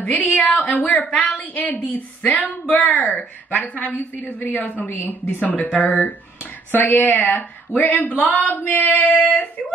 video and we're finally in December. By the time you see this video, it's gonna be December the 3rd. So yeah, we're in Vlogmas. Woo!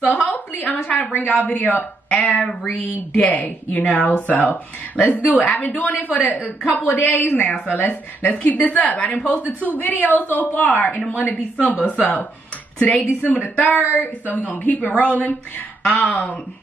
So hopefully I'm gonna try to bring y'all video every day, you know. So let's do it. I've been doing it for the, a couple of days now. So let's let's keep this up. I didn't posted two videos so far in the month of December. So today December the 3rd. So we're gonna keep it rolling. Um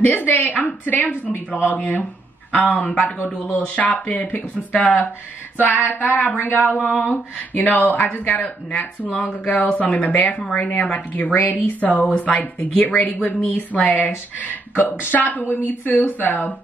this day, I'm today I'm just gonna be vlogging. Um, about to go do a little shopping, pick up some stuff. So I thought I'd bring y'all along. You know, I just got up not too long ago. So I'm in my bathroom right now. I'm about to get ready. So it's like the get ready with me slash go shopping with me too. So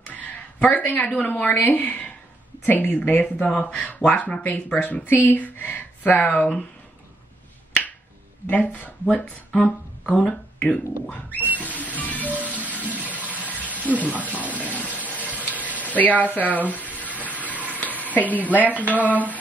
first thing I do in the morning, take these glasses off, wash my face, brush my teeth. So that's what I'm gonna do. Look at my phone. But y'all, so take these glasses off.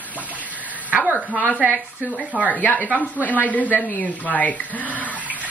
I wear contacts too. It's hard. Y'all, if I'm sweating like this, that means like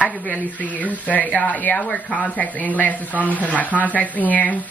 I can barely see you. So y'all, yeah, I wear contacts and glasses on because my contacts in.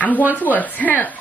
I'm going to attempt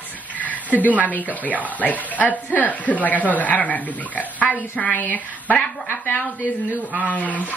to do my makeup for y'all. Like attempt, because like I told you, I don't know how to do makeup. I be trying, but I, I found this new um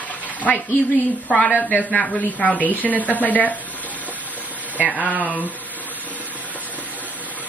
like easy product that's not really foundation and stuff like that. And um,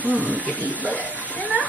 mm, get these You know.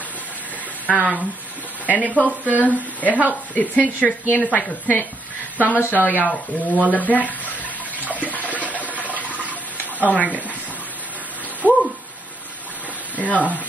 Um, and it's supposed to, it helps, it tints your skin. It's like a tint. So I'm gonna show y'all all of that. Oh my goodness. Woo. Yeah.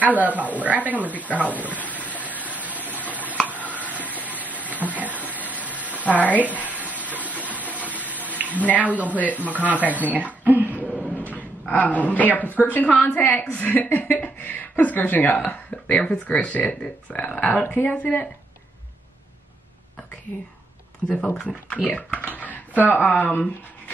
I love hot water. I think I'm addicted to hot water. Okay. All right. Now we're gonna put my contacts in. um, they are prescription contacts. prescription, y'all. They're prescription. So, uh, can y'all see that? Okay. Is it focusing? Yeah. So, um,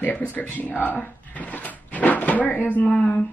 they're prescription, y'all. Where is my...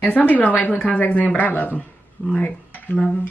And some people don't like putting contacts in, but I love them. I'm like, love them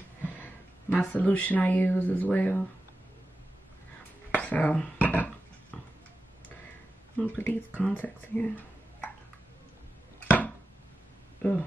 my solution I use as well. So, I'm gonna put these contacts in. Ugh.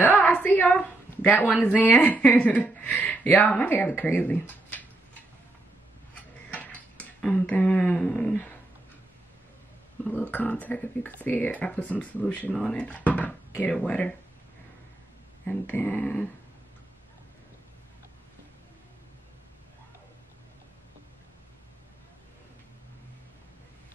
Oh, I see y'all. That one is in. y'all, my hair is crazy. And then a little contact, if you can see it. I put some solution on it, get it wetter. And then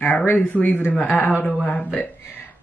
I really squeezed it in my eye. I don't know why, but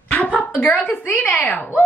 pop up, a girl can see now. Woo!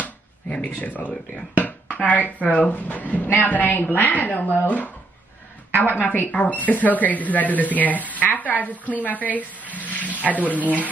I gotta make sure it's all the way down. All right, so now that I ain't blind no more, I wipe my face. I, it's so crazy because I do this again. After I just clean my face, I do it again.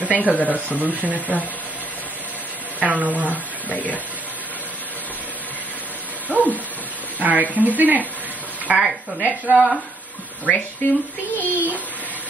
I think because of the solution and stuff. I don't know why, but yeah. Oh, all right. Can you see that? All right. So next, y'all, restroom tea,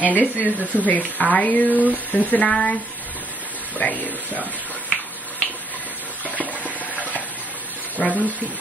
and this is the toothpaste I use, Sensodyne. What I use. So Rubbing teeth.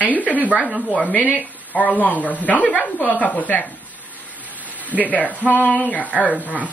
And you should be brushing for a minute or longer. Don't be brushing for a couple of seconds. Get that tongue and everything.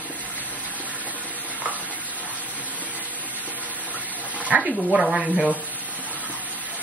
I keep the water running too.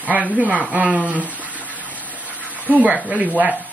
I to my um toothbrush really wet.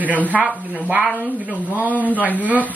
Get them top, get them bottom, get them gums like that.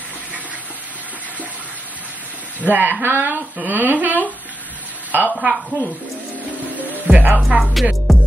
That, huh? Mm-hmm. Up top, cool. The up top, good.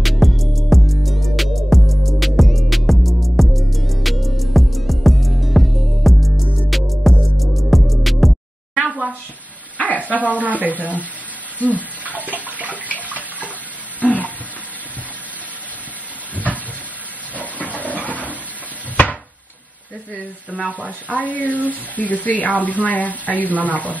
I use. You can see I don't be playing. I use my mouthwash.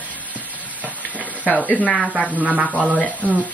So it's mine, so I can my mouth all of that. Mm.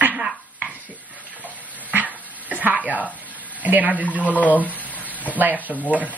it's hot, y'all. And then I just do a little splash of water.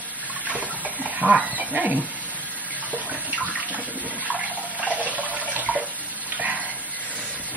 It's hot. Dang.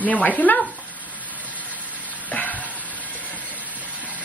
And then wipe your mouth.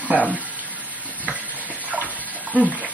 So. Mm.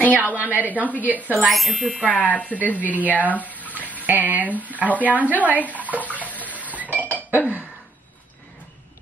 And y'all, while I'm at it, don't forget to like and subscribe to this video. And I hope y'all enjoy.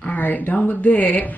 Alright, done with that.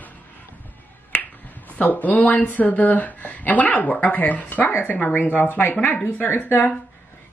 So on to the, and when I work, okay, so I gotta take my rings off. Like when I do certain stuff,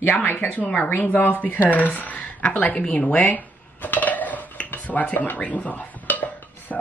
y'all might catch me with my rings off because I feel like it be in the way. So I take my rings off. So.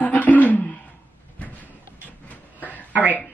All right.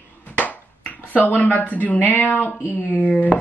So what I'm about to do now is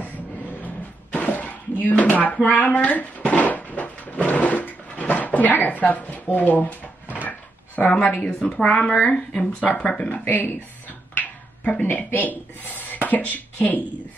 use my primer. Yeah, I got stuff oil. So I'm about to use some primer and start prepping my face. Prepping that face. Catch K's.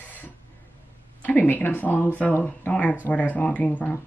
I be making a song, so don't ask where that song came from.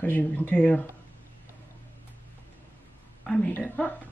Cause you can tell. I made it up.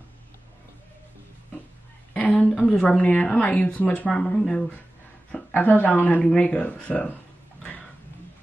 And I'm just rubbing it in. I might use too much primer, who knows. I told y'all I don't know how to do makeup, so.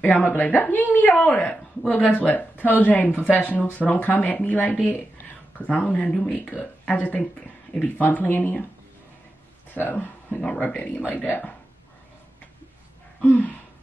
Y'all might be like, that, you ain't need all that. Well, guess what? Told you I ain't professional, so don't come at me like that. Cause I don't know how to do makeup. I just think it'd be fun playing in. So, we're gonna rub that in like that.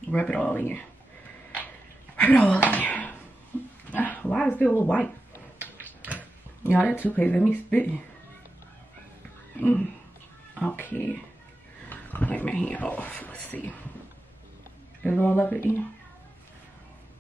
Rub it all in. Rub it all in. Uh, why is it little white? Y'all, that toothpaste let me spit. Mm. Okay. Wipe my hand off. Let's see. Is all of it in?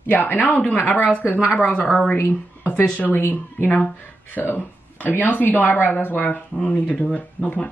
Yeah, and I don't do my eyebrows because my eyebrows are already officially, you know. So, if you don't see me doing eyebrows, that's why I don't need to do it. No point.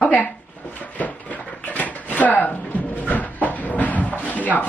Okay. So, y'all.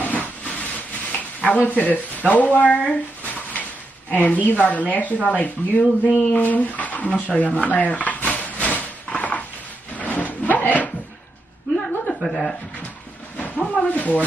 I went to the store and these are the lashes I like using. I'm gonna show y'all my lash. But I'm not looking for that. What am I looking for?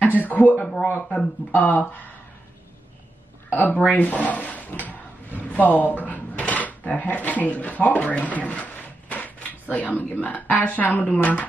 I just caught a bra a uh, a brain fog. Fog. The heck I can't even talk right here. So yeah, I'm gonna get my eyeshadow. I'm gonna do my.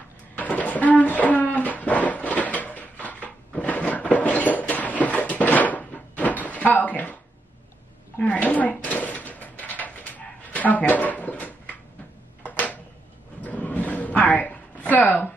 Oh, okay. All right, I'm okay. All right, so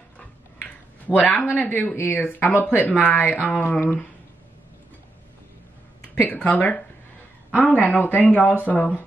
what I'm gonna do is I'm gonna put my, um, pick a color. I don't got no thing, y'all, so,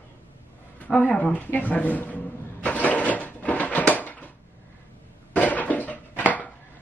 oh, have one. Yes, I do.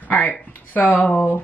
All right, so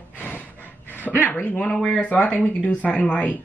I'm not really going nowhere, so I think we could do something like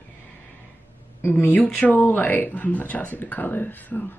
mutual. Like, I'm not y'all see the colors, so.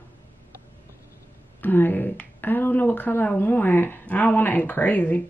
Like, I don't know what color I want. I don't want anything crazy.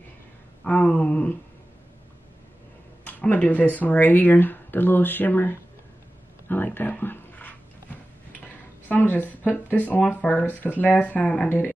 Um, I'm gonna do this one right here, the little shimmer. I like that one. So I'm gonna just put this on first, cause last time I did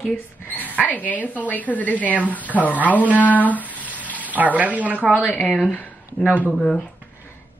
Focus. I didn't gain some weight because of this damn corona or whatever you want to call it. And no boo boo.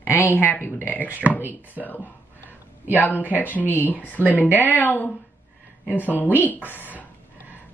I ain't happy with that extra weight. So y'all gonna catch me slimming down in some weeks.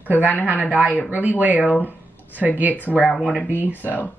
Cause I know how to diet really well to get to where I want to be. So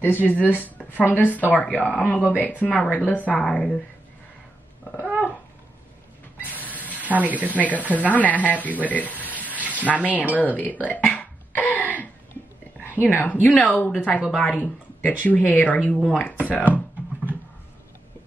this is just from the start, y'all. I'm gonna go back to my regular size. Oh. Trying to get this makeup because I'm not happy with it. My man love it, but you know, you know the type of body that you had or you want, so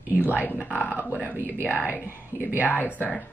you like, nah, whatever, you be alright. you be alright, sir.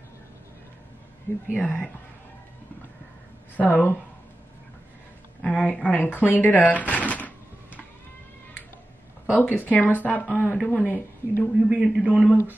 you be alright. So, alright, I cleaned it up. Focus, camera, stop uh, doing that. You do you you doing the most.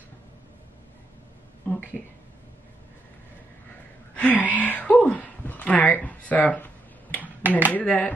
Okay. Alright. Alright, so I'm gonna do that.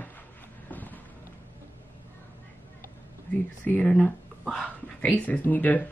If you can see it or not. Oh, my faces need to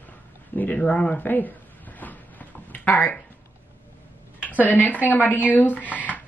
need to dry my face. Alright. So the next thing I'm about to use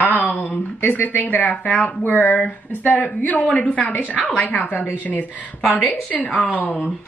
um is the thing that I found where instead of you don't want to do foundation. I don't like how foundation is. Foundation um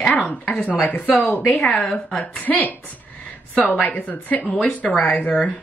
I don't I just don't like it. So they have a tint. So like it's a tint moisturizer.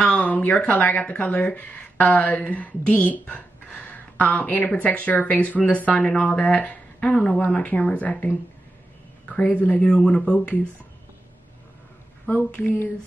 Um your color, I got the color uh deep. Um and it protects your face from the sun and all that. I don't know why my camera is acting crazy like you don't want to focus. Focus.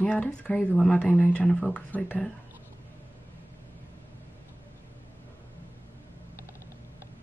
Yeah, that's crazy why my thing ain't trying to focus like that.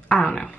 I don't know.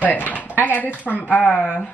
But I got this from, uh,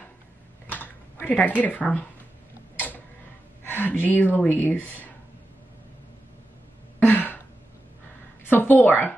where did I get it from? Jeez Louise. Sephora.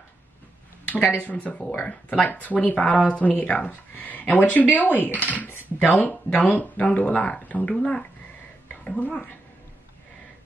I got this from Sephora for like $25, $28. And what you do is, don't, don't, don't do a lot. Don't do a lot. Don't do a lot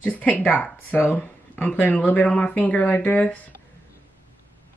just take dots. So I'm putting a little bit on my finger like this.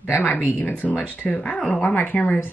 That might be even too much too. I don't know why my camera is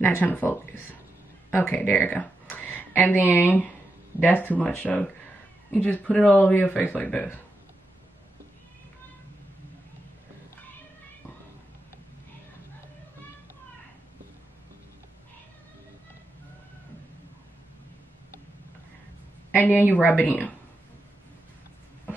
not trying to focus. Okay, there we go. And then that's too much so you just put it all over your face like this. And then you rub it in.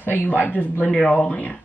So you like just blend it all in.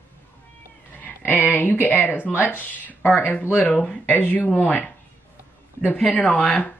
And you can add as much or as little as you want. Depending on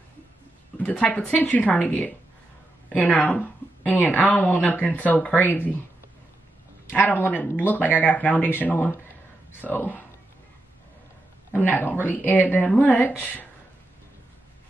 the type of tint you're trying to get. You know. And I don't want nothing so crazy. I don't want to look like I got foundation on. So I'm not going to really add that much.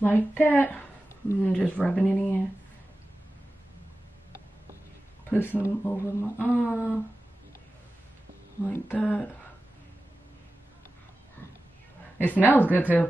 Like that. I'm just rubbing it in put some over my arm like that it smells good too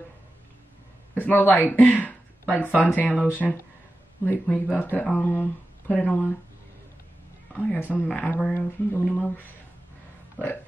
it smells like like suntan lotion like when you about to um put it on I got some of my eyebrows I'm doing the most but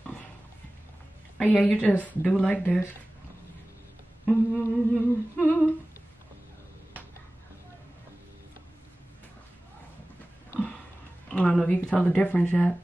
yeah you just do like this. I don't know if you can tell the difference yet.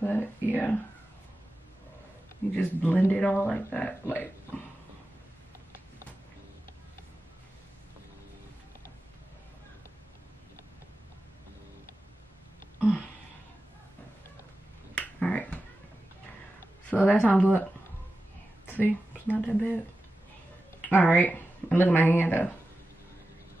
But yeah. You just blend it all like that. Like Alright. So that's how I look. See? It's not that bad. Alright. And look at my hand though.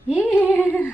Yeah.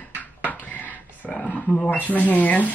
So I'm gonna wash my hands.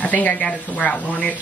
I think I got it to where I want it.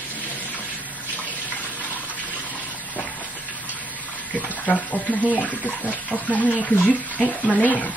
Get the stuff off my hand. Get the stuff off my hand because you ain't my man.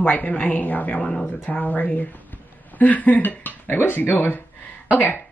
I'm wiping my hand, y'all. If y'all want to know, there's a towel right here. like, what's she doing? Okay.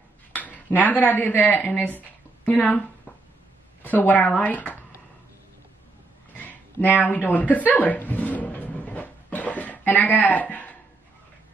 Now that I did that and it's, you know, to what I like. Now we doing the concealer. And I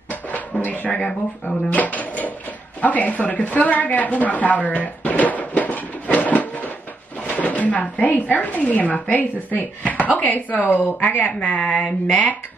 got, make sure I got both, oh no. Okay, so the concealer I got, where's my powder at? in my face. Everything in my face is thick. Okay, so I got my MAC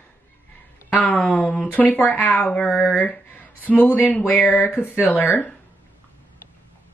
um 24 hour smooth and wear concealer.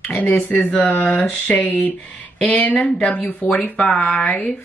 And this is a shade NW45. I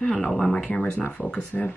don't know why my camera's not focusing.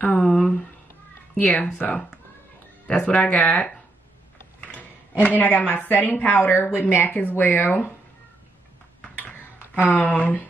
Um, yeah, so that's what I got. And then I got my setting powder with MAC as well. Um,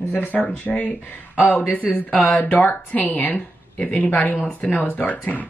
is it a certain shade? Oh, this is uh, dark tan. If anybody wants to know, it's dark tan.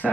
So,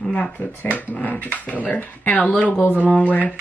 I'm about to take my concealer. And a little goes a long way.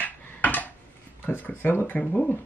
Because concealer can, woo.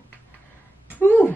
Woo.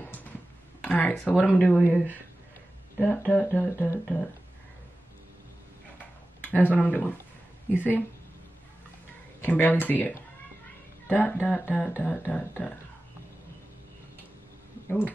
Alright, so what I'm gonna do is, dot, dot, dot, dot, dot. That's what I'm doing. You see? Can barely see it. Dot, dot, dot, dot, dot, dot. Ooh.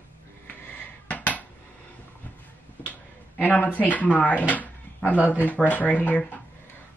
And I'm gonna take my, I love this brush right here.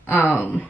Um,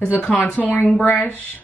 it's a contouring brush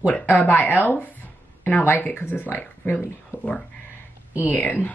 with, uh, by e.l.f. And I like it because it's like really hard. And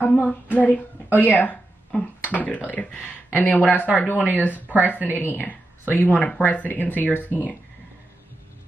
I'm gonna let it, oh yeah, oh, let me do it later. And then what I start doing is pressing it in. So you wanna press it into your skin.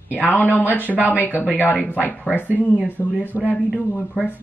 Yeah, I don't know much about makeup, but y'all, it was like press it in. So that's what I be doing, press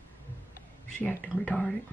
She acting retarded.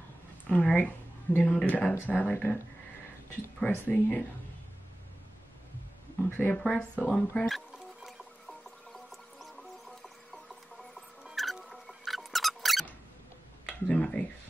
All right, then I'm gonna do the other side like that. Just press it in. I'm say press, so I'm press. It's my face.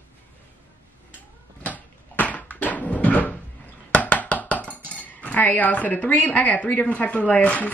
All right, y'all, so the three, I got three different types of lashes.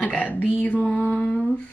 I got these ones.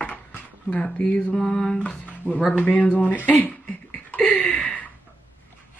I got these ones with rubber bands on it.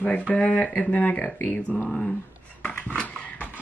like that. And then I got these ones. I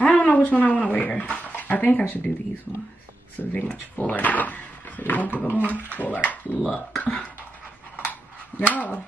don't know which one I want to wear. I think I should do these ones. So they're much fuller. So they won't give a more fuller look. Y'all.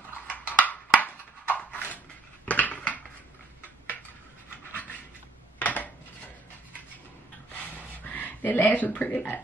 That lash was pretty like,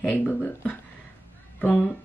hey boo boo. Boom,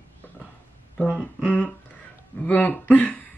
boom, mm, boom.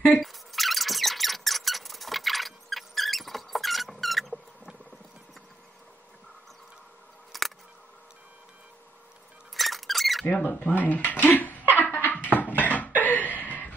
Still look plain.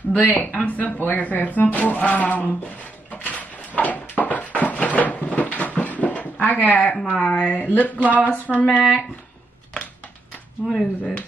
but I'm simple, like I said, simple. Um, I got my lip gloss from MAC. What is this?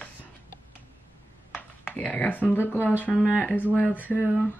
Yeah, I got some lip gloss from MAC as well too.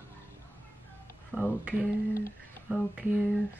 Focus, focus.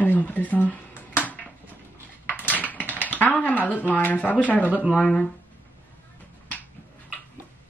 I'm gonna put this on. I don't have my lip liner, so I wish I had a lip liner.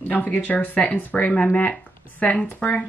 Don't forget your setting spray, my MAC setting spray.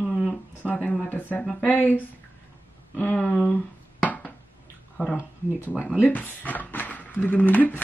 Mm, so I think I'm about to set my face. Mm. Hold on, I need to wipe my lips. Look at my lips.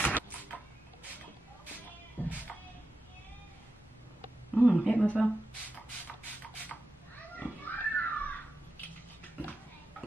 Mm, hit myself.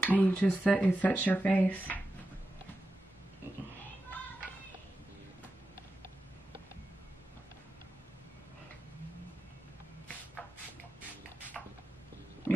And you just set it sets your face.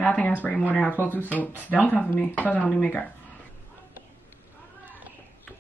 I think I sprayed more than I was supposed to, so don't come for me. Because I don't do makeup.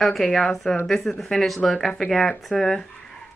Okay, y'all, so this is the finished look. I forgot to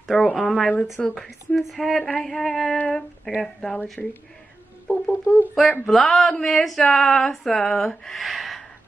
throw on my little Christmas hat I have. I got Dollar Tree. Boop, boop, boop. For Vlogmas, y'all. So,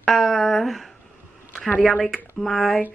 uh, how do y'all like my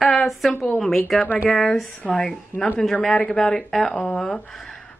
uh, simple makeup, I guess? Like, nothing dramatic about it at all.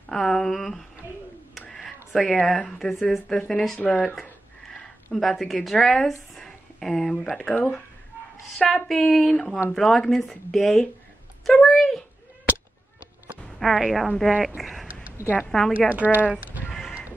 Um, so yeah, this is the finished look. I'm about to get dressed and we're about to go shopping on Vlogmas day three. All right, y'all, I'm back. Got finally got dressed.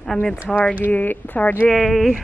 I'm in Target, Target.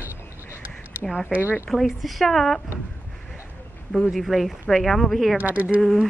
Y'all our favorite place to shop. Bougie place. But yeah, I'm over here about to do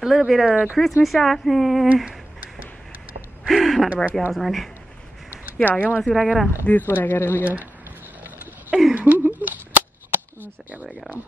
a little bit of Christmas shopping. The breath y'all was running. Y'all, y'all wanna see what I got on? This is what I got on, y'all. Let's check out what I got on.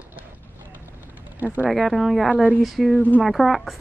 That's what I got on, y'all. I love these shoes, my Crocs.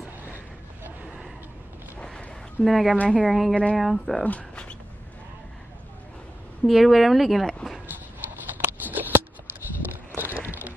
And then I got my hair hanging down, so. Yeah, what I'm looking like.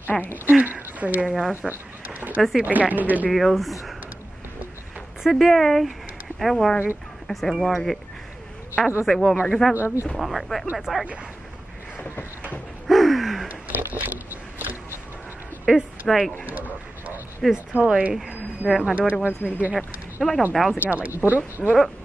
Alright, so yeah, y'all. So let's see if they got any good deals today at Walmart. I said Walmart. I was gonna say Walmart because I love you Walmart, but at Target. it's like this toy that my daughter wants me to get her. It's like I'm bouncing out like, but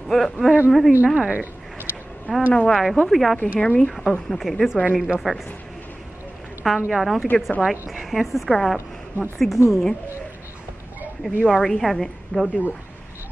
I'm really not. I don't know why. Hopefully y'all can hear me. Oh, okay, this is where I need to go first. Um, y'all don't forget to like and subscribe once again. If you already haven't, go do it.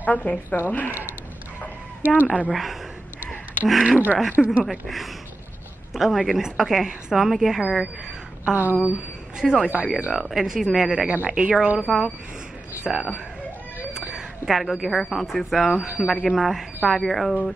Okay, so yeah, I'm out of breath. I'm out of breath. like, oh my goodness. Okay, so I'm gonna get her. Um, she's only five years old, and she's mad that I got my eight-year-old a phone. So, gotta go get her a phone too. So I'm about to get my five-year-old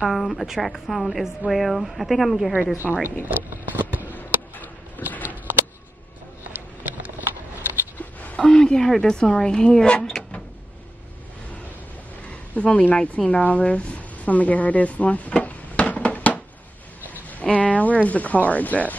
um, a TracFone as well. I think I'm gonna get her this one right here. I'm gonna get her this one right here. It's only $19. So I'm gonna get her this one. And where's the cards at?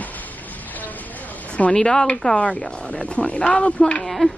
$20 card, y'all. That $20 plan.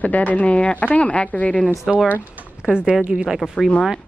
Put that in there. I think I'm activating the store because they'll give you like a free month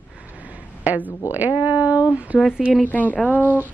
as well. Do I see anything else?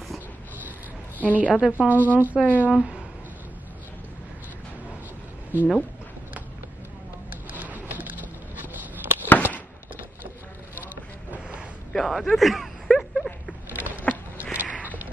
Any other phones on sale? Nope. God.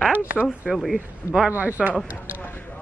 I'm so silly by myself.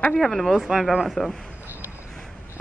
I be having the most fun by myself.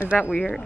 Is that weird?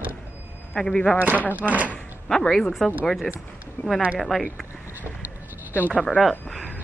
I can be by myself have fun. My braids look so gorgeous when I get like them covered up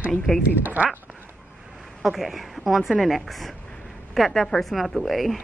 and you can't see the top. Okay, on to the next. Got that person out the way.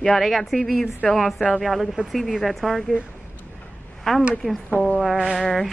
Y'all, they got TVs still on sale. Y'all looking for TVs at Target? I'm looking for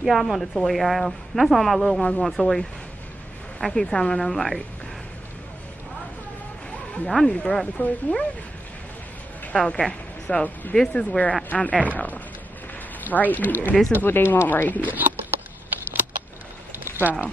yeah, I'm on the toy aisle. That's all my little ones want toys. I keep telling them like, y'all need to grow the toys more. Okay, so this is where I'm at, y'all. Right here. This is what they want right here. So,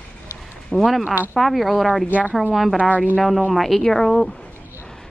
one of my five-year-old already got her one, but I already know, no, my eight-year-old,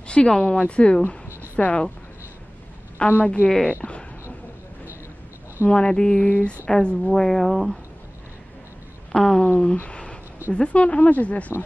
she gonna want one too. So, I'm gonna get one of these as well. Um, is this one? How much is this one?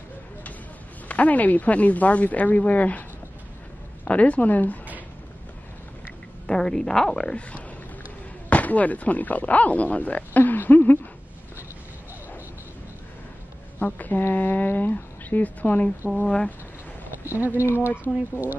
I think they be putting these Barbies everywhere. Oh, this one is $30. Where the $24 ones at? okay, she's 24. Do you have any more 24?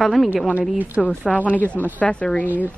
Oh, let me get one of these too. So I want to get some accessories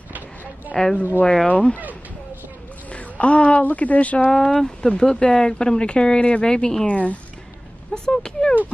as well. Oh, look at this, y'all. The book bag for them to carry their baby in. That's so cute.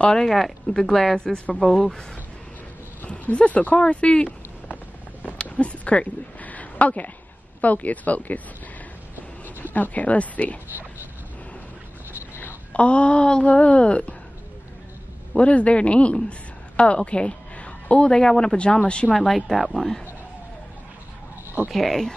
Oh, they got the glasses for both. Is this a car seat? This is crazy. Okay, focus, focus. Okay, let's see. Oh, look. What is their names? Oh, okay. Oh, they got one in pajamas. She might like that one. Okay.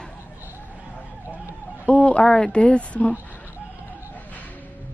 Oh, all right. This one.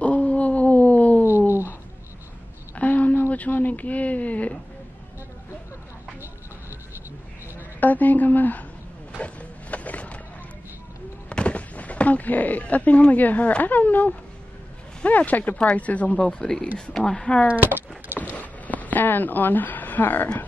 Oh. I don't know which one to get. I think I'm gonna. Okay, I think I'm gonna get her. I don't know. I gotta check the prices on both of these. On her and on her.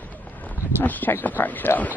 Let's check the price out.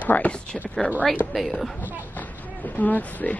Price checker right there. Let's see.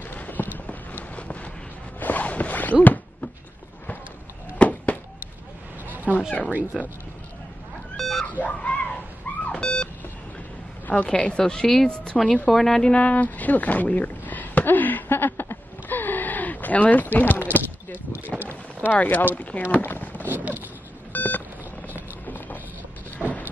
Ooh. How much that rings up? Okay, so she's $24.99. She look kind of weird. and let's see how much this one is. Sorry, y'all, with the camera.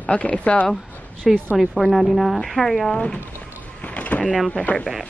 Okay, so she's $24.99. Hi, y'all. And then put her back.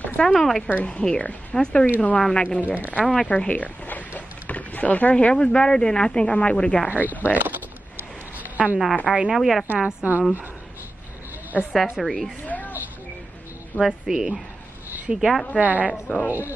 Because I don't like her hair. That's the reason why I'm not going to get her. I don't like her hair. So if her hair was better, then I think I might would have got her. But I'm not. All right, now we got to find some accessories. Let's see. She got that, so.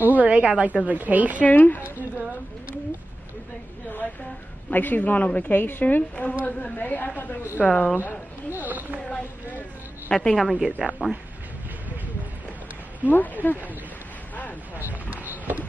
Ooh, they got like the vacation. Like she's going on vacation. So I think I'm gonna get that one.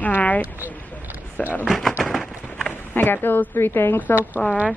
Alright. So I got those three things so far.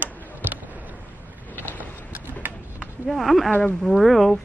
Yeah, I'm out of real.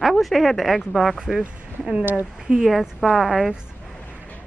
I wish they had the Xboxes and the PS5s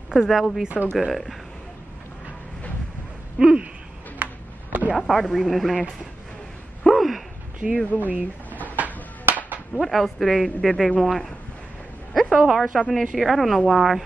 because that would be so good. Mm. Yeah, it's hard to breathe in this mask. Jeez Louise. What else do they did they want? It's so hard shopping this year. I don't know why.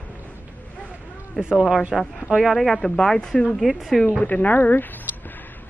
It's so hard shopping. Oh y'all, they got the buy two, get two with the Nerf.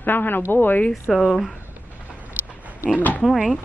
I don't have no boys, so ain't no point.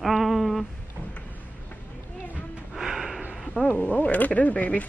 Um Oh lord, look at this baby.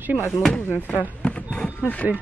She must move and stuff. Let's see.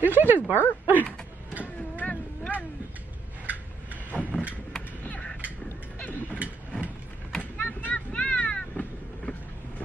Did she just burp?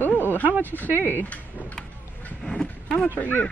Ooh, how much is she? How much are you?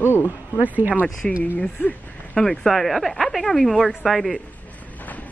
Ooh, let's see how much she is. I'm excited. I think I think I'm even more excited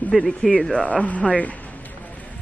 than the kids are. Like,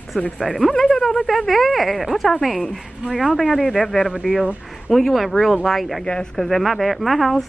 so excited. My makeup don't look that bad. What y'all think? Like, I don't think I did that bad of a deal. When you went real light, I guess, because at my my house,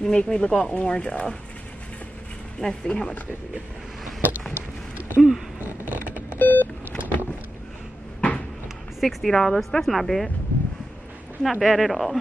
you make me look all orange, y'all. Let's see how much this is. $60. That's not bad. Not bad at all.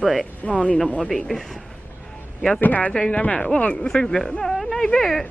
But we don't need no more babies. Y'all see how I changed that mind? Well, six no, not bad.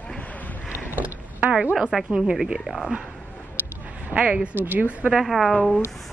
Alright, what else I came here to get, y'all? I gotta get some juice for the house.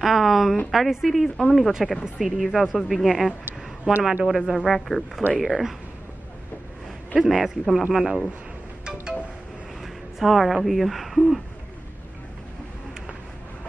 Um, are they CDs? Oh, let me go check out the CDs. I was supposed to be getting one of my daughters a record player. This mask keep coming off my nose. It's hard out here.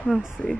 Let's see.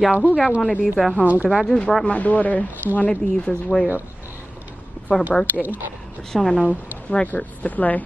Y'all, who got one of these at home? Because I just brought my daughter one of these as well for her birthday. She don't got no records to play.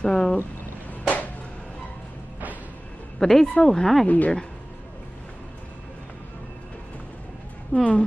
So, but they so high here. Hmm.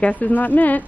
Guess it's not meant.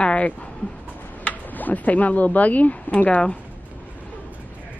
Alright. Let's take my little buggy and go.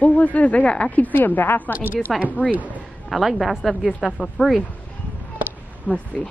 Oh, what's this? They got I keep seeing buy something, get something free. I like buy stuff, get stuff for free. Let's see.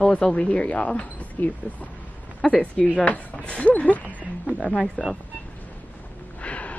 Oh, it's over here, y'all. Excuse us. I said excuse us. I'm by myself.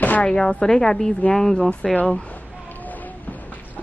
Alright, y'all. So they got these games on sale.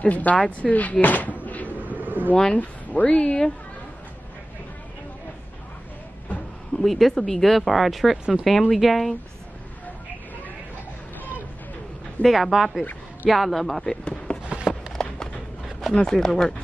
It's buy two, get one free. We this will be good for our trips and family games. They got Bop It. Y'all love Bop It. Let's see if it works.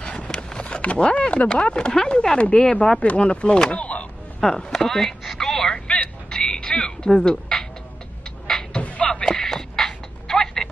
What? The bop it? How you got a dead bop it on the floor? Solo. Oh, okay. Score 52. Let's do it. Bop it. Twist it.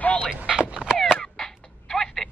Pull it. Twist it.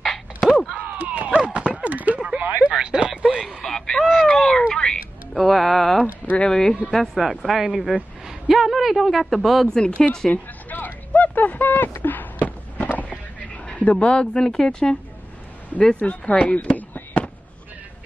Ooh. Oh, for my first time playing Bop it. Score 3. Wow, really? That sucks. I ain't even. Y'all know they don't got the bugs in the kitchen. The. What the heck? The bugs in the kitchen? This is crazy.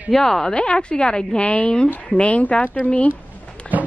Y'all, they actually got a game named after me.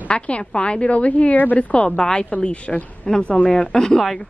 I can't find it over here, but it's called Bye Felicia. And I'm so mad. like,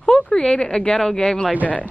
who created a ghetto game like that?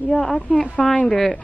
Yeah, I can't find it.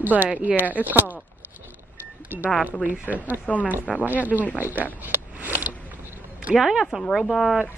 But yeah, it's called Bye Felicia. That's so messed up. Why y'all do me like that? Yeah, they got some robots.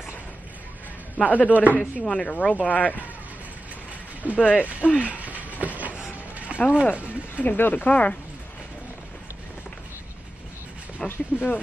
My other daughter said she wanted a robot. But Oh look, she can build a car. Oh, she can build.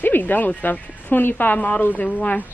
She be done with stuff. 25 models in one.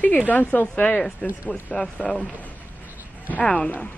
She get done so fast and with stuff, so I don't know.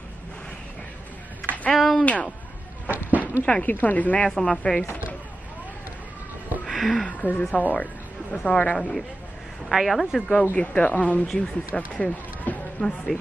I don't know. I'm trying to keep putting this mask on my face. Cause it's hard. It's hard out here. Alright, y'all, let's just go get the um juice and stuff too. Let's see.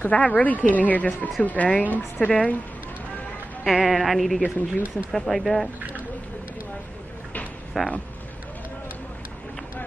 Cause I really came in here just for two things today. And I need to get some juice and stuff like that. So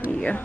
yeah.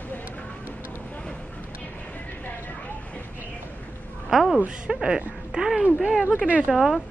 Oh shit. That ain't bad. Look at this, y'all.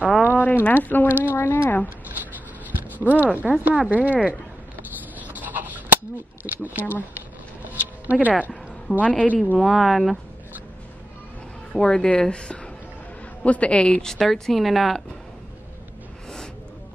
Oh, they messing with me right now. Look, that's not bad. Fix my camera. Look at that. 181 for this. What's the age? 13 and up.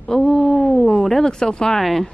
Oh, that looks so fun.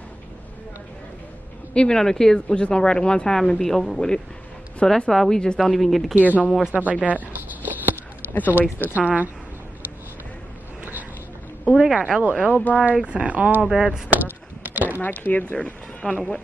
Even though the kids were just gonna ride it one time and be over with it. So that's why we just don't even get the kids no more, stuff like that. It's a waste of time. Oh, they got LOL bikes and all that stuff that my kids are gonna what,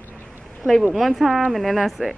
play with one time and then that's it.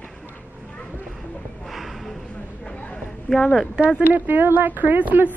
Y'all look, doesn't it feel like Christmas?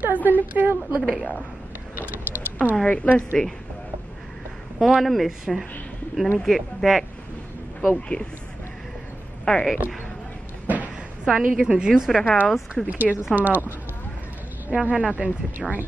Doesn't it feel, look at that y'all. All right, let's see. On a mission. Let me get back focused. All right. So I need to get some juice for the house because the kids was talking about they don't have nothing to drink.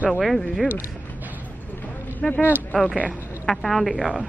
So where's the juice? That pass? Okay, I found it, y'all.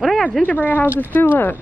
Well, they got gingerbread houses too. Look.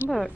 Look.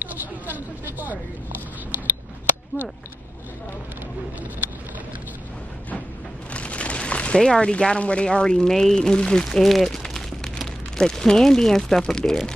Look. They already got them where they already made, and you just add the candy and stuff up there.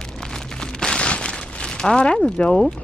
Oh, that's dope.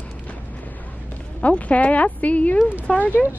Okay, I see you, Target.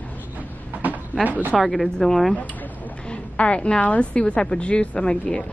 That's what Target is doing. All right, now let's see what type of juice I'm gonna get.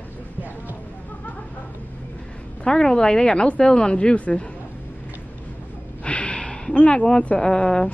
Target look like they got no sales on the juices. I'm not going to uh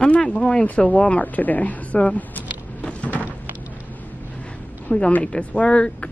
I'm not going to Walmart today, so we gonna make this work.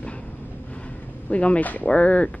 We gonna make it work.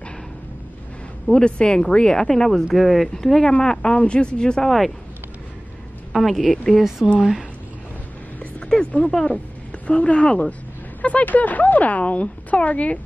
Ooh, the sangria. I think that was good. Do they got my um juicy juice I like? I'm gonna get this one. This, little bottle, four dollars. That's like the hold on, Target.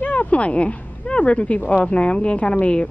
Y'all playing. Y'all ripping people off now. I'm getting kind of mad.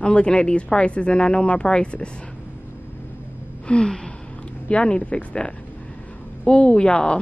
I'm looking at these prices and I know my prices. y'all need to fix that. Oh, y'all.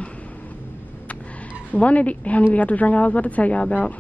One of the they don't even got the drink I was about to tell y'all about.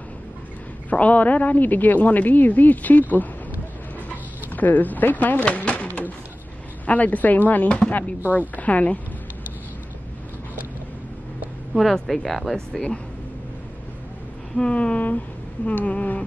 For all that, I need to get one of these. These cheaper. Cause they playing with that juice. I like to save money, not be broke, honey. What else they got? Let's see. Hmm. Hmm.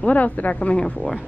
What else did I come in here for?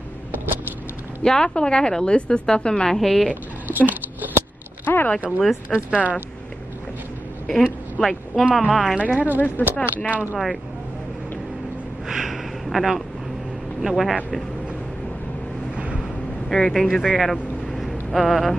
Y'all, I feel like I had a list of stuff in my head. I had like a list of stuff in, like on my mind. Like I had a list of stuff and I was like I don't know what happened. Everything just had a uh,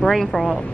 brain fog.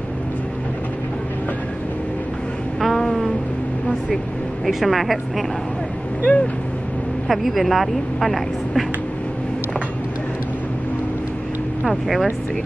Um, let's see. Make sure my staying on. Have you been naughty or nice? okay, let's see.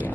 Y'all.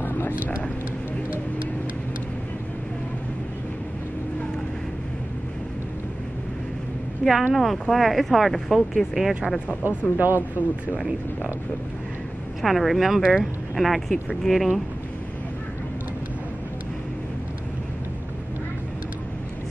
Yeah, I know I'm quiet. It's hard to focus and try to talk. Oh, some dog food too. I need some dog food. I'm trying to remember, and I keep forgetting.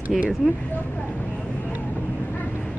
Excuse me.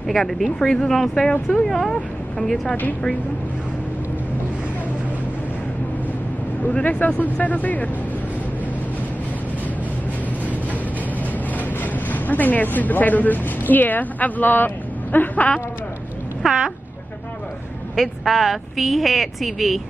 They got the deep freezers on sale too, y'all. Come get y'all deep freezer. Ooh, do they sell sweet potatoes here? I think they have sweet potatoes. Yeah, I vlog. huh? Huh? It's uh Fee Head TV.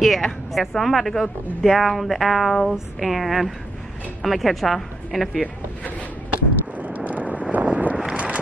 Yeah. Yeah, so I'm about to go down the aisles and I'm gonna catch y'all in a few.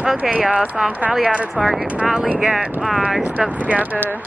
Okay, y'all, so I'm finally out of Target. Finally got my stuff together.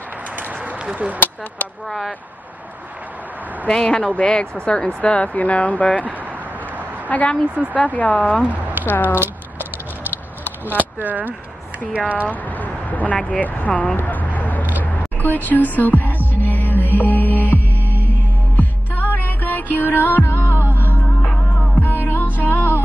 This is the stuff I brought. They ain't had no bags for certain stuff, you know, but I got me some stuff, y'all. So, I'm about to see y'all when I get home. with you so passionately. Don't act like you don't know. I don't show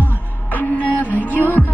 whenever you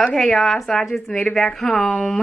Okay, y'all, so I just made it back home.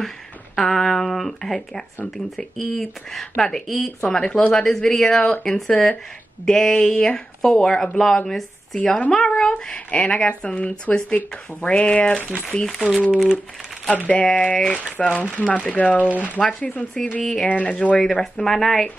Um, I had got something to eat. about to eat, so I'm about to close out this video into day four of Vlogmas. See y'all tomorrow. And I got some twisted crab, some seafood, a bag. So I'm about to go watch me some TV and enjoy the rest of my night.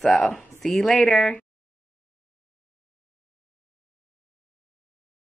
So see you later.